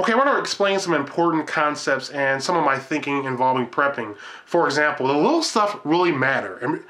Okay, I want to explain some important concepts and some of my thinking involving prepping. For example, the little stuff really matter. And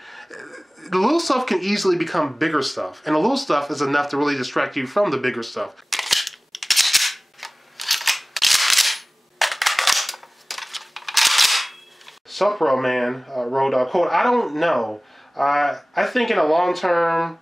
the little stuff can easily become bigger stuff, and the little stuff is enough to really distract you from the bigger stuff. Supro Man uh, wrote, uh, quote, I don't know. Uh, I think in a long-term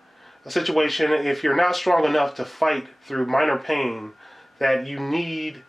situation, if you're not strong enough to fight through minor pain, that you need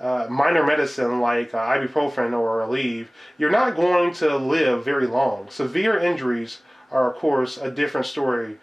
uh, minor medicine like uh, ibuprofen or Aleve, you're not going to live very long. Severe injuries are, of course, a different story,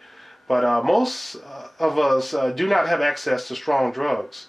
but uh, most uh, of us uh, do not have access to strong drugs.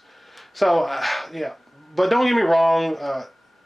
So, uh, yeah, but don't get me wrong,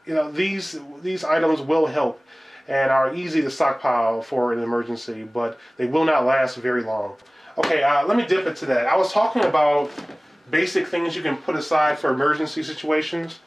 you know, these, these items will help and are easy to stockpile for an emergency, but they will not last very long. Okay, let me dip into that. I was talking about basic things you can put aside for emergency situations.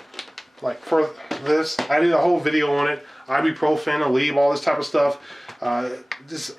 Like for this, I did a whole video on it. Ibuprofen, Aleve, all this type of stuff. Uh, just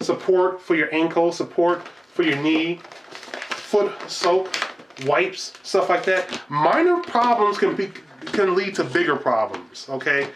support for your ankle, support for your knee, foot soak, wipes, stuff like that. Minor problems can be can lead to bigger problems. Okay,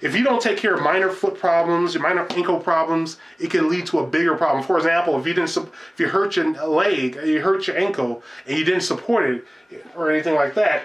if you don't take care of minor foot problems, your minor ankle problems, it can lead to a bigger problem. For example, if you didn't, if you hurt your leg, you hurt your ankle, and you didn't support it or anything like that,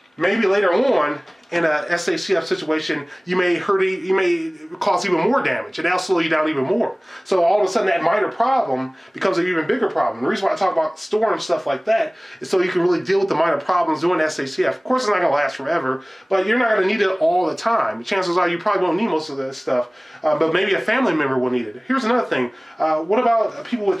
maybe later on in a SHTF situation, you may hurt, you may cause even more damage, and that'll slow you down even more. So all of a sudden, that minor problem becomes an even bigger problem. The reason why I talk about storing stuff like that is so you can really deal with the minor problems doing SHTF. Of course, it's not going to last forever, but you're not going to need it all the time. Chances are you probably won't need most of that stuff, uh, but maybe a family member will need it. Here's another thing. Uh, what about people with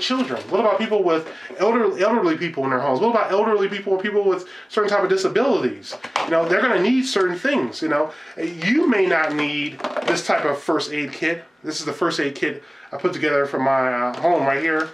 children? What about people with elderly, elderly people in their homes? What about elderly people or people with certain type of disabilities? You know, they're going to need certain things, you know. You may not need this type of first aid kit. This is the first aid kit I put together for my uh, home right here.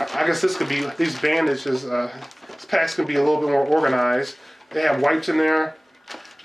I, guess this could be, these bandages, uh, this packs can be a little bit more organized. They have wipes in there.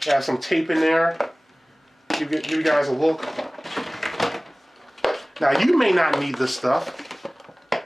They have some tape in there. Give, give you guys a look. Now you may not need this stuff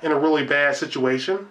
in a really bad situation,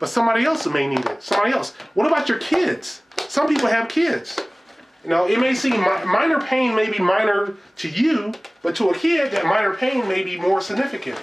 but somebody else may need it. Somebody else. What about your kids? Some people have kids. Know, it may seem minor pain may be minor to you, but to a kid, that minor pain may be more significant.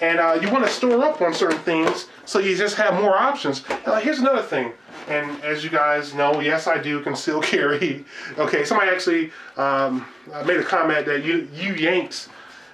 And uh, you want to store up on certain things so you just have more options. Now, here's another thing. And as you guys know, yes, I do conceal carry. okay, somebody actually um, made a comment that you, you Yanks,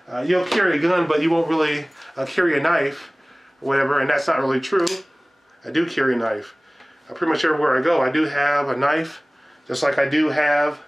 uh, you'll carry a gun, but you won't really uh, carry a knife, whatever, and that's not really true. I do carry a knife. Uh, pretty much everywhere I go, I do have a knife, just like I do have,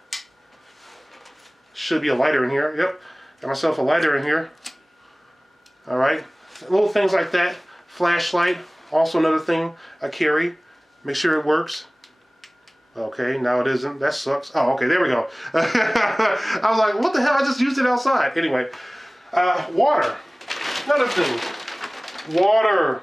should be a lighter in here. Yep, got myself a lighter in here. All right, little things like that. Flashlight, also another thing I carry. Make sure it works. Okay, now it isn't. That sucks. Oh, okay, there we go. I was like, what the hell? I just used it outside. Anyway, uh, water. Another thing. Water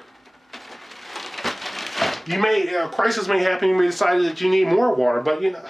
you may a crisis may happen. You may decide that you need more water, but you know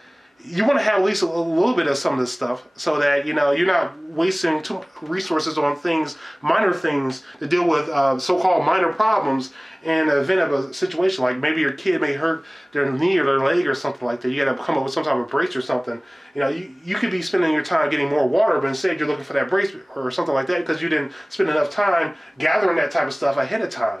you want to have at least a, little bit of some of this stuff so that you know you're not wasting resources on things, minor things to deal with uh, so-called minor problems in the event of a situation like maybe your kid may hurt their knee or their leg or something like that. You got to come up with some type of brace or something. You know, you, you could be spending your time getting more water, but instead you're looking for that brace or something like that because you didn't spend enough time gathering that type of stuff ahead of time.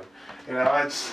You know, it's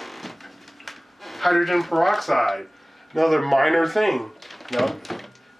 hydrogen peroxide, another minor thing, you know,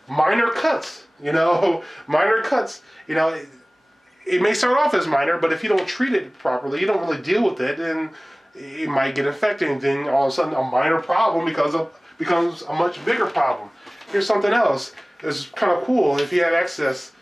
minor cuts, you know, minor cuts, you know, it, it may start off as minor, but if you don't treat it properly, you don't really deal with it, then it might get infected, and then all of a sudden a minor problem because of becomes a much bigger problem. Here's something else. It's kind of cool if you have access.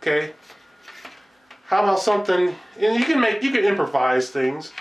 Okay. How about something? And you can make you can improvise things.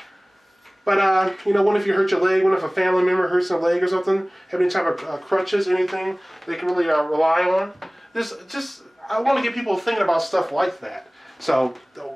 But, uh, you know, what if you hurt your leg? What if a family member hurts their leg or something? Have any type of uh, crutches, anything they can really uh, rely on? This, just, I want to get people thinking about stuff like that. So, the,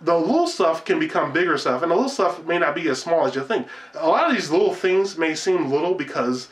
the little stuff can become bigger stuff, and the little stuff may not be as small as you think. A lot of these little things may seem little because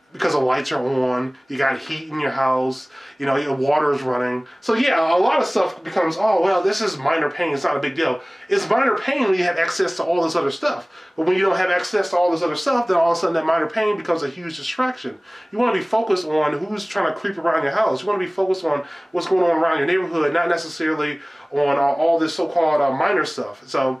because the lights are on, you got heat in your house, you know, your water is running. So yeah, a lot of stuff becomes, oh well, this is minor pain. It's not a big deal. It's minor pain when you have access to all this other stuff. But when you don't have access to all this other stuff, then all of a sudden that minor pain becomes a huge distraction. You want to be focused on who's trying to creep around your house. You want to be focused on what's going on around your neighborhood, not necessarily on uh, all this so-called uh, minor stuff. So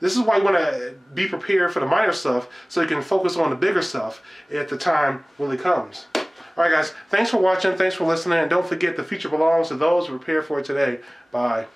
this is why you want to be prepared for the minor stuff so you can focus on the bigger stuff at the time when it comes. All right, guys. Thanks for watching. Thanks for listening. And don't forget, the future belongs to those who prepare for it today. Bye.